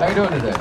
How you doing today?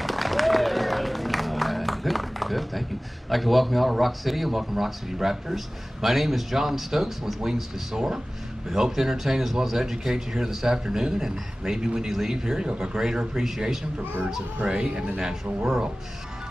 Good, good, thank you. I'd like to welcome you all to Rock City and welcome Rock City Raptors. My name is John Stokes with Wings to Soar. We hope to entertain as well as educate you here this afternoon, and maybe when you leave here, you'll have a greater appreciation for birds of prey and the natural world.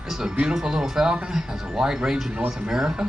This is a beautiful little falcon, has a wide range in North America.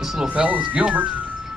This little fellow is Gilbert.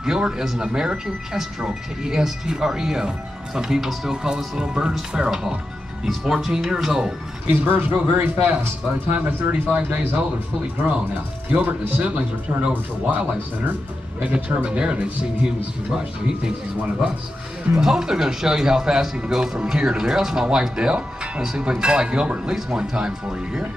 Gilbert is an American kestrel, K-E-S-T-R-E-L. Some people still call this little bird a sparrowhawk. He's 14 years old. These birds grow very fast. By the time they're 35 days old, they're fully grown. Now, Gilbert and his siblings were turned over to a wildlife center. They determined there they'd seen humans too much, so he thinks he's one of us. I hmm. hope they're going to show you how fast he can go from here to there. That's my wife, Dale. I'm going to see if we can fly Gilbert at least one time for you here.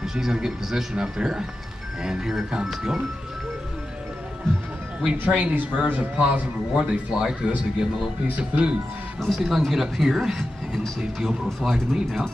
And she's going to get in position up there. And here comes Gilbert. We train these birds with positive reward. They fly to us. We give them a little piece of food. Let me see if I can get up here and see if the Gilbert will fly to me now.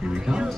Here he comes.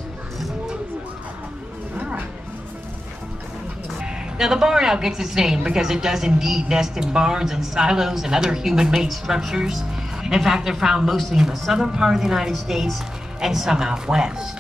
Now, the barn owl gets its name because it does indeed nest in barns and silos and other human-made structures. In fact, they're found mostly in the southern part of the United States and some out west.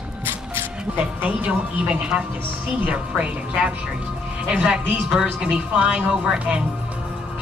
That they don't even have to see their prey to capture it. In fact, these birds can be flying over and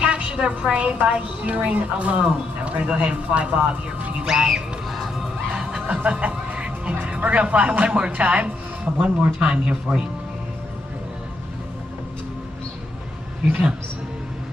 capture their prey by hearing alone. Now, we're going to go ahead and fly Bob here for you guys. we're going to fly one more time. One more time here for you. Here it comes.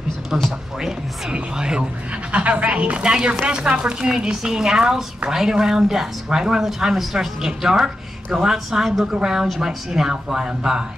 Here's a close up for you. so There you quiet. All right. Now, your best opportunity to seeing owls right around dusk, right around the time it starts to get dark. Go outside, look around. You might see an owl flying by.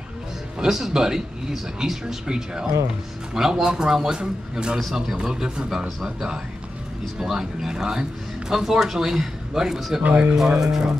Well, this is Buddy. He's an eastern screech owl. Oh. When I walk around with him, you'll notice something a little different about his left eye. He's blind in that eye. Unfortunately, Buddy was hit by a car or truck.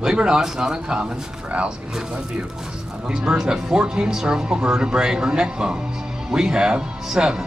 Believe it or not, it's not uncommon for owls to get hit by vehicles. These birds have 14 cervical vertebrae or neck bones. We have seven.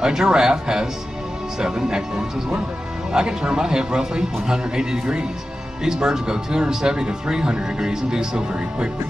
A giraffe has seven neck bones as well. I can turn my head roughly 180 degrees. These birds go 270 to 300 degrees and do so very quickly.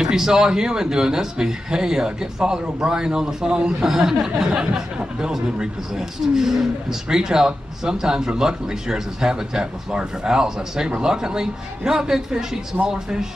if you saw a human doing this, be, hey, uh, get Father O'Brien on the phone. Bill's been repossessed. The screech owl sometimes reluctantly shares his habitat with larger owls. I say reluctantly, you know how big fish eat smaller fish?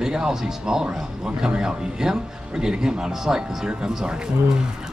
Big owls eat smaller owls. One coming out eat him, we're getting him out of sight because here comes Artie.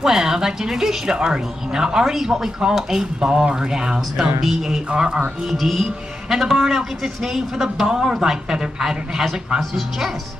Well, I'd like to introduce you to Artie. Now, Artie's what we call a barred owl, spelled Yeah. B-A-R-R-E-D. And the barred owl gets its name for the bar-like feather pattern it has across his chest.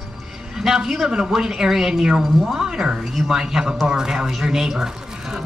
Now, if you live in a wooded area near water, you might have a barred owl as your neighbor.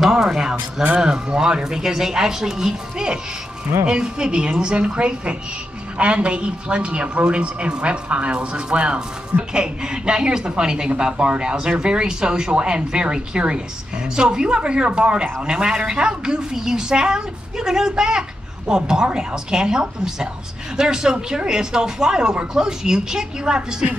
Barred owls love water because they actually eat fish, Wow. amphibians, and crayfish. And they eat plenty of rodents and reptiles as well. Okay, now here's the funny thing about barred owls. They're very social and very curious. So if you ever hear a barred owl, no matter how goofy you sound, you can hoot back. Well, barred owls can't help themselves. They're so curious, they'll fly over close to you, check you out to see if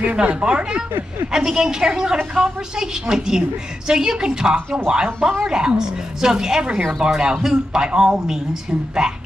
you're not a barred owl, and begin carrying on a conversation with you. So you can talk to wild barred owls. So if you ever hear a barred owl hoot, by all means, hoot back.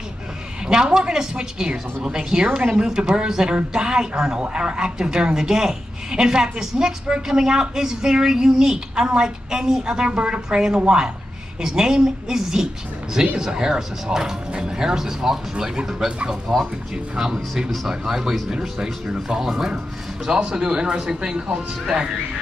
Now we're going to switch gears a little bit here. We're going to move to birds that are diurnal, are active during the day. In fact, this next bird coming out is very unique, unlike any other bird of prey in the wild. His name is Zeke. Z is a Harris's hawk, and the Harris's hawk is related to the red-tailed hawk that you commonly see beside highways and interstates during the fall and winter. There's also do an interesting thing called stacking,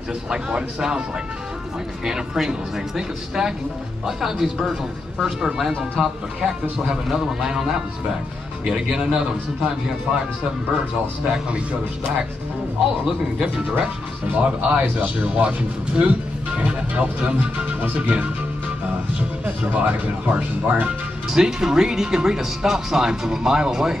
just like what it sounds like, like a can of Pringles. And think of stacking, a lot of times these birds, will, first bird lands on top of a cactus, will have another one land on that one's back. Yet again another one. Sometimes you have five to seven birds all stacked on each other's backs. All are looking in different directions. A lot of eyes out there watching for food, and that helps them, once again, uh, survive in a harsh environment. Zeke can read, he can read a stop sign from a mile away.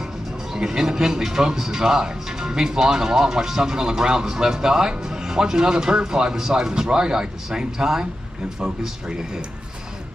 He can independently focus his eyes. He can be flying along, watch something on the ground with his left eye, watch another bird fly beside his right eye at the same time, and focus straight ahead.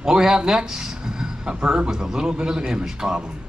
What we have next, a bird with a little bit of an image problem.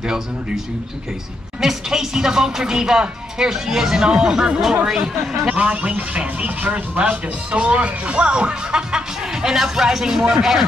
Dale's introduced you to Casey. Miss Casey the Vulture Diva. Here she is in all her glory. Broad wingspan. These birds love to soar. Whoa! An uprising warm air.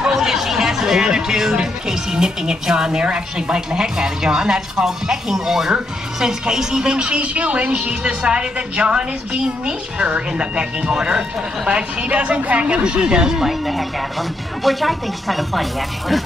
Told you she has an attitude. Casey nipping at John there, actually biting the heck out of John. That's called pecking order. Since Casey thinks she's human, she's decided that John is beneath her in the pecking order. But she doesn't peck him, she does bite the heck out of him. Which I think is kind of funny, actually.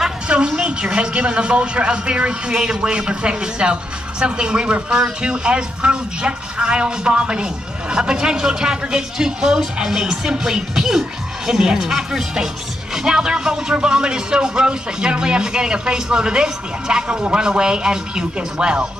So nature has given the vulture a very creative way to protect itself. Something we refer to as projectile vomiting. A potential attacker gets too close and they simply puke in the hmm. attacker's face. Now, their vulture vomit is so gross that generally mm-hmm. after getting a face load of this, the attacker will run away and puke as well.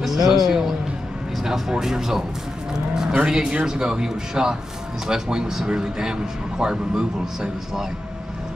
This is Hello. He's now 40 years old. 38 years ago, he was shot. His left wing was severely damaged and required removal to save his life.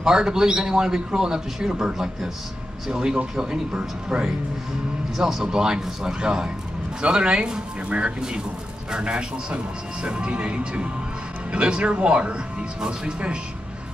Hard to believe anyone would be cruel enough to shoot a bird like this. It's illegal to kill any birds of prey. He's also blind in his left eye. His other name, the American Eagle. It's been our national symbol since 1782. He lives near water, eats mostly fish.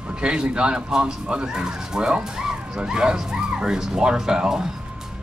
We occasionally dine upon some other things as well, such as various waterfowl,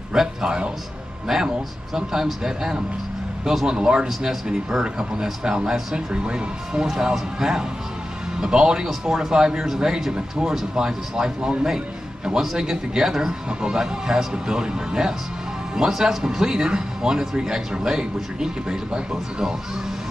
reptiles, mammals, sometimes dead animals. Builds one of the largest nests of any bird, a couple nests found last century, weighed over 4,000 pounds. The bald eagle's four to five years of age, it matures and finds its lifelong mate. And once they get together, they'll go about the task of building their nest. And once that's completed, one to three eggs are laid, which are incubated by both adults.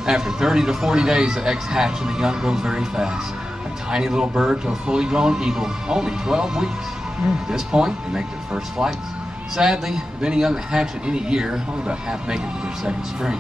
After 30 to 40 days, the eggs hatch and the young grow very fast. A tiny little bird to a fully grown eagle, only 12 weeks. At this point, they make their first flights. Sadly, if any young hatch in any year, only about half make it to their second spring.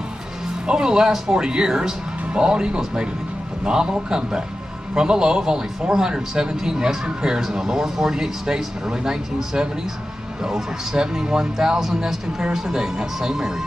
Over the last 40 years, the bald eagle's made a phenomenal comeback. From a low of only 417 nesting pairs in the lower 48 states in the early 1970s to over 71,000 nesting pairs today in that same area.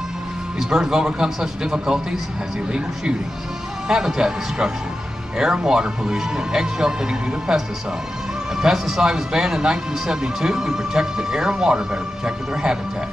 These birds have overcome such difficulties as illegal shootings, habitat destruction, air and water pollution, and eggshell pitting due to pesticide. When pesticide was banned in 1972, we protected the air and water better, protected their habitat.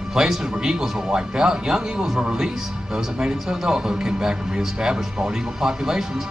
In places where eagles were wiped out, young eagles were released. Those that made it to adulthood came back and reestablished bald eagle populations.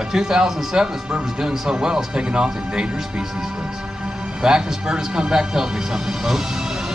By 2007, this bird was doing so well, it's taken off the endangered species list. The fact this bird has come back tells me something, folks.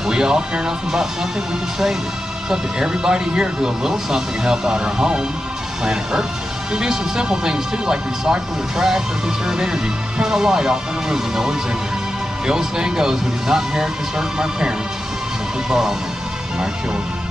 We all care enough about something, we can save it. It's up to everybody here to do a little something to help out our home, planet Earth. We can do some simple things too, like recycle the trash or conserve energy. Turn a light off in a room when no one's in there. The old saying goes, we did not inherit this earth from our parents, simply borrowed it from our children.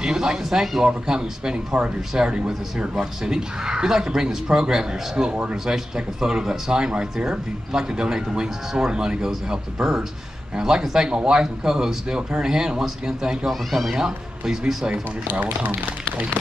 We would like to thank you all for coming and spending part of your Saturday with us here at Rock City. If you'd like to bring this program to your school organization, take a photo of that sign right there. If you'd like to donate the Wings to Soar, money goes to help the birds. And I'd like to thank my wife and co-host Dale Kernahan, and once again, thank you all for coming out. Please be safe on your travels home. Thank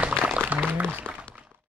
you.